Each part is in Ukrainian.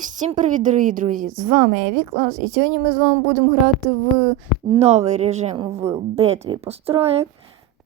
всім привіт, дорогі друзі! З вами я Віклас, і сьогодні ми з вами будемо грати в новий режим в битві построєк.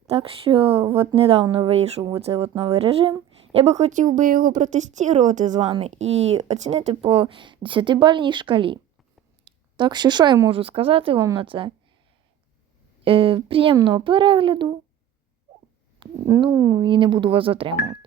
Так що, от недавно вийшов цей от новий режим. Я би хотів би його протестувати з вами і оцінити по 10-бальній шкалі. Так що, що я можу сказати вам на це? Е, приємного перегляду. Ну, і не буду вас затримувати.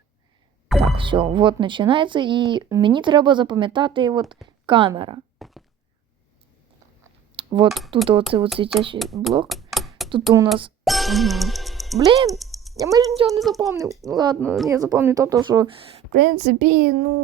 Так, все, от починається, і мені треба запам'ятати от камера. От тут оце от світящий блок. Тут у нас. Угу. Блін! Я майже нічого не запомнив. Ну ладно, я запомнив то, то, що в принципі, ну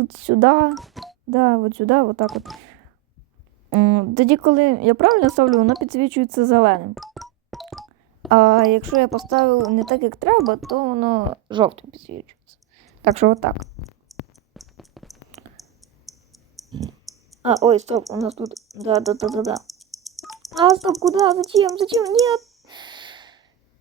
от сюди. Да, от сюди, от так от. Тоді, коли я правильно ставлю, воно підсвічується зеленим. А якщо я поставив не так, як треба, то воно жовтим підсвічується. Так що отак. А, ой, стоп, у нас тут. Да, да, да, да, да. А, стоп, куда? Зачем? Зачем? Нет.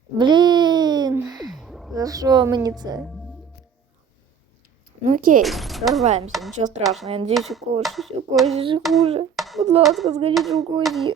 Блін. За що мені це? Ну окей, прорваємося, нічого страшного. Я надіюсь, у когось щось у когось ще хуже. Будь ласка, скажіть, що у когось є.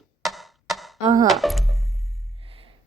Ага.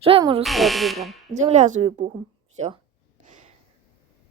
Що я можу сказати вам? Земля з вибухом. Все.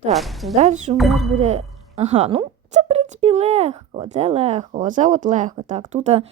Так, далі у нас буде. Ага, ну це, в принципі, легко. Це легко. Це от легко. Так, тут а,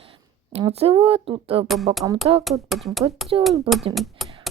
оце от, тут а, по бокам так, от, потім котел, потім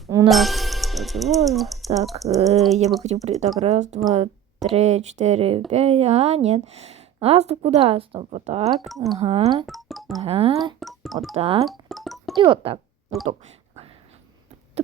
у нас оце от, так, е, я би хотів при. Так, раз, два, три, чотири, п'ять. А, ні. А, стоп, куди? Стоп, отак. Ага. Ага. Отак. І отак. Отак.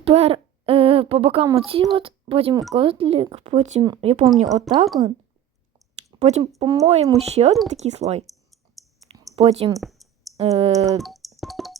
Тепер е, по бокам оці от, потім котлик, потім, я пам'ятаю, отак от. Потім, по-моєму, ще один такий слой. Потім е,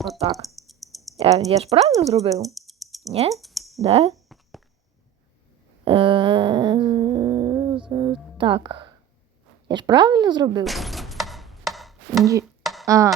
отак. Я, я ж правильно зробив? Ні? Да? Е, так. Я ж правильно зробив? А,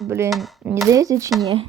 блін, мені здається чи ні?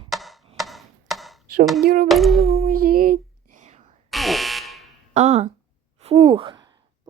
Що мені робити допоможіть? А, фух.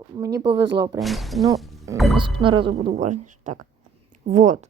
Мені повезло, в принципі. Ну, наступного разу буду уважніше. Так. Вот.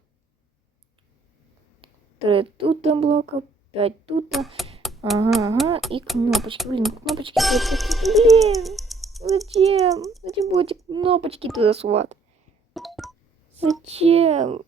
Три тут блока, п'ять тут. Ага, ага. І кнопочки. Блін, кнопочки тут. Блін. Зачем? Зачем було ці кнопочки туди сувати? Зачем?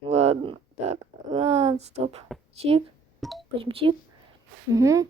Ладно, так. Ладно, стоп. Чик. Потім чик. Угу.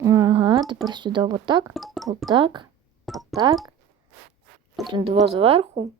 Ага, тепер сюди отак, отак, отак. Потім два зверху.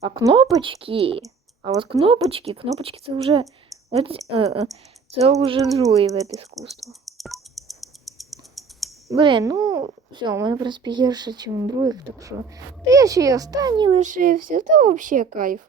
А кнопочки. А от кнопочки, кнопочки це вже. От, е, е, це вже другий вид іскусства. Блін, ну, все, у мене, в принципі, гірше, ніж у других, так що. Та я ще й останній лишився, то взагалі кайф.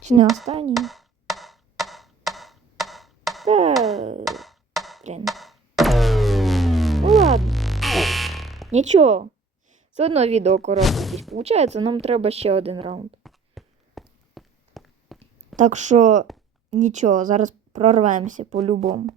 Чи не останній? Та. Блін. Ну ладно. Нічого. Все одно відео коротке получається, нам треба ще один раунд. Так що нічого, зараз прорвемося по-любому.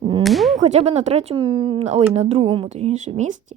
Ну, хоча б на третьому, ой, на другому, точніше, місці.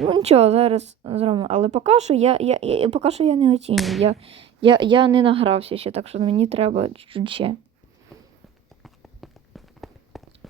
Ну, нічого, зараз зробимо. Але поки що я, я, я, поки що я не оцінюю. Я, я, я не награвся ще, так що мені треба чуть-чуть ще.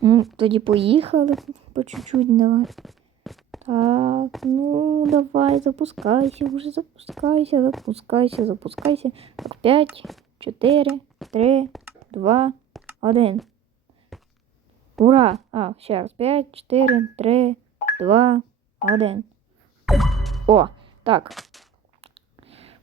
Ну, тоді поїхали по чуть-чуть давай. Так, ну давай, запускайся, уже запускайся, запускайся, запускайся. Так, 5, 4, 3, 2, 1. Ура! А, ще раз. 5, 4, 3, 2, 1. О, так.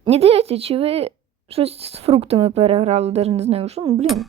Мені дивіться, чи ви щось з фруктами переграли, навіть не знаю, що, ну блін.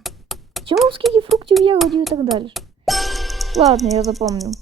Чому скільки фруктів, ягодів і так далі? Ладно, я запомню.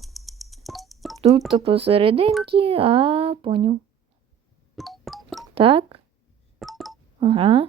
Тут то посерединки, а поняв. Так. Ага.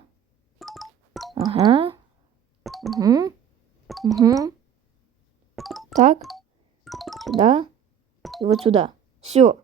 Ага. Угу. Угу. Так. Сюда. И вот сюда. Все.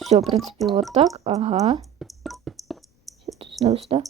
Все, в принципе, вот так. Ага. Сюда, сюда.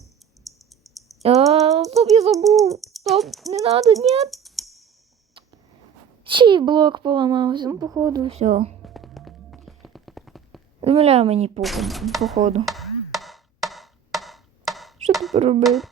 А, стоп, я забыл. Стоп, не надо, нет. Чей блок поламався? Ну, походу, все. Земля мені по, походу. Що тепер робити?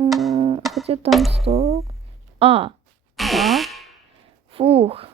Е, Хоча там стоп. А, да. Фух.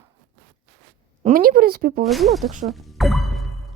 Мені, в принципі, повезло, так що.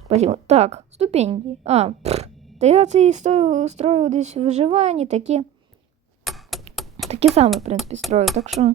Спасибо. Так, ступеньки. А, пф. Та я це і строю, строю десь в виживанні, такі. Такі саме, в принципі, строю, так що.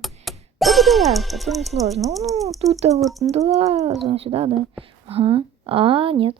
Буде легко, це не сложно. Ну, тут вот два, сюда, да. Ага. А, нет.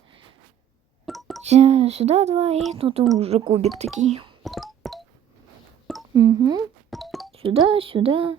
Сюда два, и тут уже кубик такий. Угу. Сюда, сюда.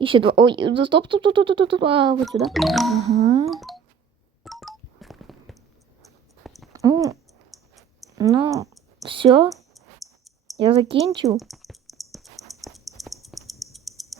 Еще два. Ой, стоп, стоп, стоп, стоп, стоп, стоп, а, вот сюда. Ага. Ну, ну, все. Я закінчив.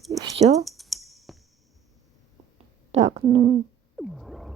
І все. Так, ну.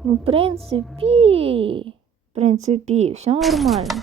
Ну, в принципі. В принципі, все нормально.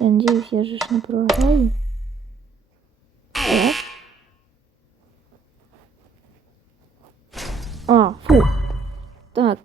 Я надеюсь, я же не програю. Так. А, фу. Так.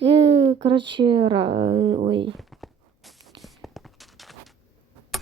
э, Короче, ой.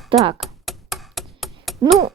Так. Ну,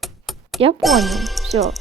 я понял. Все.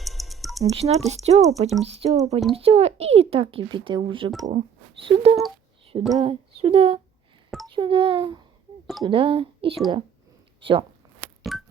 Починати з цього, потім з цього, потім з цього, і так і піти уже по сюди, сюди, сюди, сюди, сюди і сюди. Все.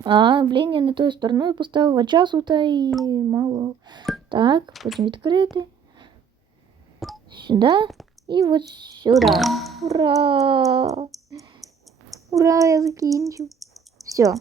А, блін, я не тою стороною поставила часу та й мало. Так, потім відкрити. Сюди і от сюди. Ура! Ура, я закінчив. Все.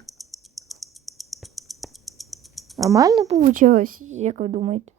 Нормально получилось, як ви думаєте?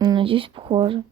Надіюсь, похоже.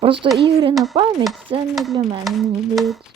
Просто ігри на пам'ять це не для мене, мені здається.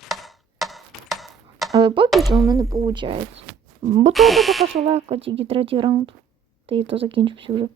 Але поки що в мене виходить. Бо то поки що легко, тільки третій раунд. Та і то закінчився вже.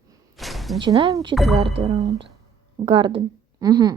Починаємо четвертий раунд. Гарден. Угу.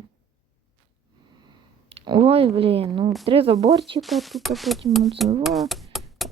Ой, блін, ну три заборчика тут, а потім цього.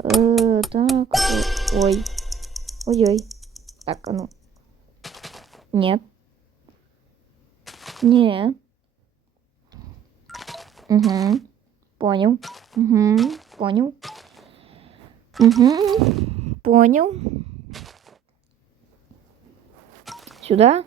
Е, так. Ой. Ой-ой. Так, а ну. Нет. Не. Угу. Понял. Угу. Понял. Угу. Понял. Сюда.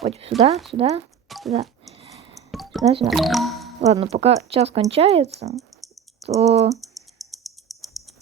Потім сюда, сюда, сюда. Сюда, сюда. Ладно, пока час кончается, то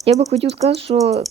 я би хотів сказати, що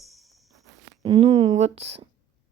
ну от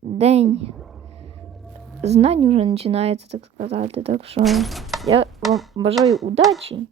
день знань вже починається, так сказати. Так що я вам бажаю удачі.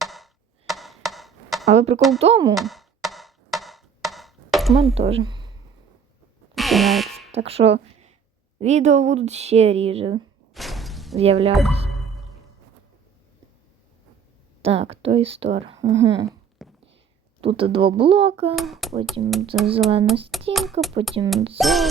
Але прикол в тому, в мене теж починається. Так що відео будуть ще ріже з'являтися. Так, той стор. Ага. Тут два блока, потім це зелена стінка, потім це.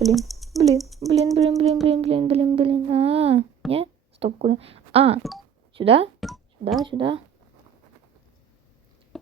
Блін, блін, блін, блін, блін, блін, блін, блін, блін. А, ні? Стоп, куди? А, сюди? Сюди, сюди.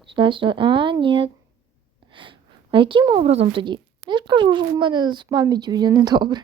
Сюди, сюди. А, ні. А яким образом тоді? Я ж кажу, що в мене з пам'яттю є недобре.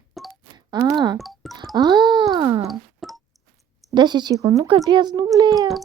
А, а, 10 секунд. Ну капець, ну блін.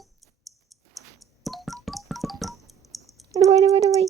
Давай, давай, давай.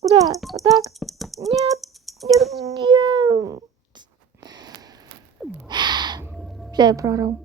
Куда? Вот так? Нет, нет, нет. Все, я програв.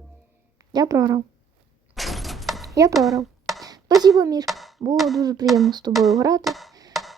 Я програв. Я програв. Спасибо, Мішка. Було дуже приємно з тобою грати.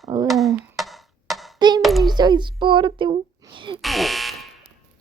Але ти мені все іспортив.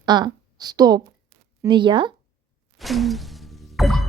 А, стоп. Не я?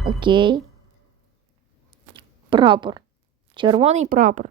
Окей. Прапор. Червоний прапор.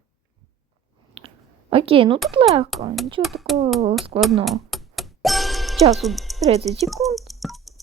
Окей, ну тут легко, нічого такого складного. Часу 30 секунд.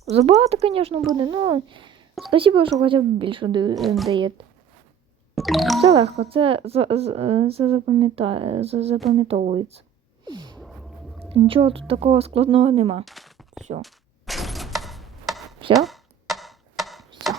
Забагато, звісно, буде, але спасибо, що хоча б більше да- даєте. Це легко, це за, за, за за- запам'ятовується. Нічого тут такого складного нема. Все. Все? Все.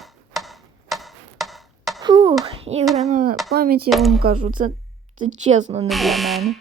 Фух, ігри на пам'ять, я вам кажу, це, це чесно не для мене.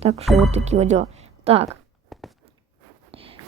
Так що от такі діла. Так.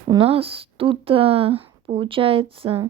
У нас тут, а, получається,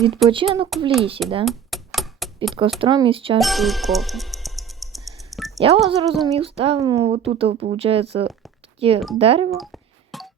відпочинок в лісі, да? Під костром із чашкою кофе. Я вас зрозумів, ставимо отут, виходить, таке дерево.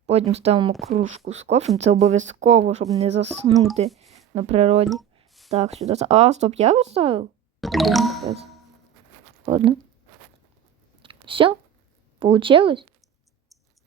Потім ставимо кружку з кофем. Це обов'язково, щоб не заснути на природі. Так, сюди. А, стоп, я поставив? Ладно. Все. Получилось?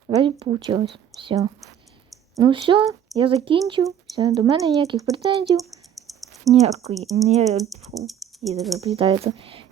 Вроде получилось. Все. Ну все, я закінчив. Все, до мене ніяких претензій. Ніякої, не, фу.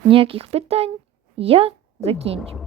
Ніяких питань. Я закінчив.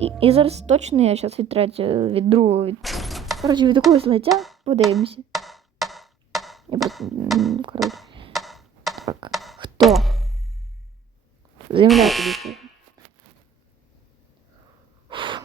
І, і зараз точно я зараз від третього, від другого, від, коротше, від якогось лиця подивимося. Я просто, коротше. Хто? Земля тобі.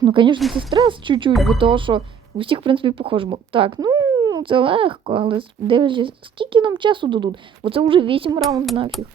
Ну, звісно, це стрес чуть-чуть, бо того, що у всіх, в принципі, похоже. Так, ну, це легко, але дивлячись, скільки нам часу дадуть? Бо це вже 8 раунд нафіг.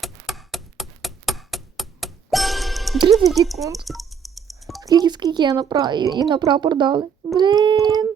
30 секунд. Скільки, скільки я на пра... і на прапор дали? Блін.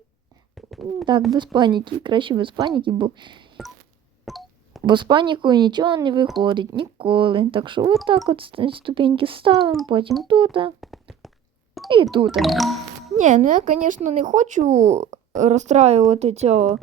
Так, без паніки. Краще без паніки, бо. Бо з панікою нічого не виходить ніколи. Так що отак от ст- ступеньки ставимо, потім тут. І тут. Ні, ну я, звісно, не хочу розстраювати цього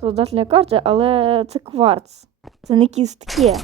создателя карти, але це кварц. Це не кістки.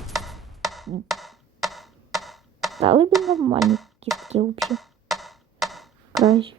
Дали би нормальні кістки взагалі. Краще.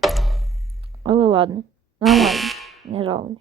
Але ладно. Нормально. Не жалуй.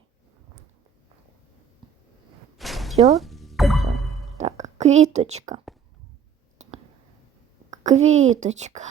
Все. Квіточка. Квіточка.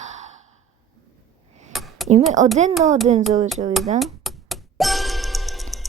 І ми один на один залишились, да?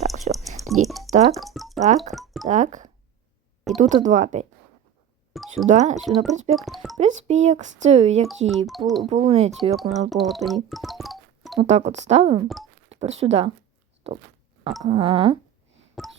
Так, все. Тоді так, так, так. І тут два опять. Сюди, сюди, в принципі, як, в принципі, як з цією, як і пол- полуницею, як у нас було тоді. Отак от ставимо. Тепер сюди. Стоп. Ага.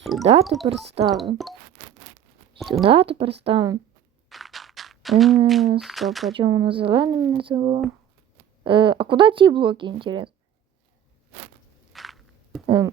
Сюди тепер ставимо. Сюди тепер ставимо. Е, стоп, а чому воно зеленим не було? Е, а куди ті блоки, інтересно? Ем,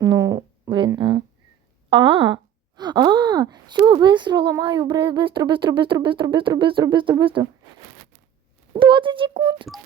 ну, блін, а. А! А! Все, быстро ломаю, бре- быстро, быстро, быстро, быстро, быстро, быстро, быстро, быстро. 20 секунд.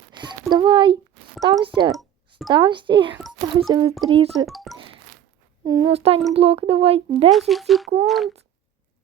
Давай, стався. Стався, стався быстріше. Ну, останній блок, давай. 10 секунд.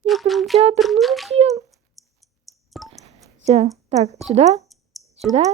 Я кинотеатр, ну зачем? Все, так, сюда, сюда.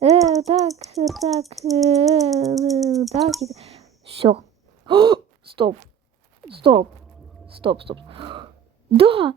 Э, так, э, так, э, э, так. Все. Стоп. Стоп. Стоп, стоп. Да!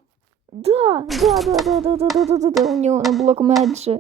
Да, да, да, да, да, да, да, да, да, да. У нього на блок менше.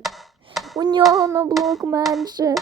У нього на блок менше.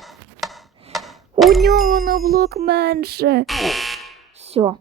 У нього на блок менше. Все.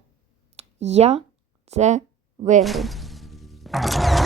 Я це виграв.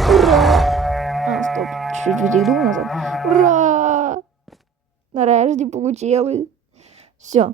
Ура! А, стоп. Чуть відійду назад. Ура! Нарешті получилось. Все.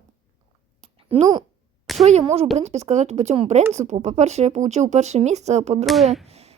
Ну, що я можу, в принципі, сказати по цьому принципу? По-перше, я отримав перше місце, а по-друге,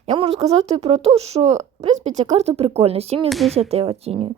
я можу сказати про те, що, в принципі, ця карта прикольна, 7 із 10 оцінюю.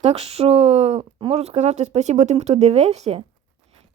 Так що можу сказати спасибо тим, хто дивився.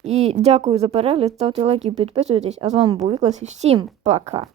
І дякую за перегляд, ставте лайки, підписуйтесь. А з вами був Віклас і всім пока!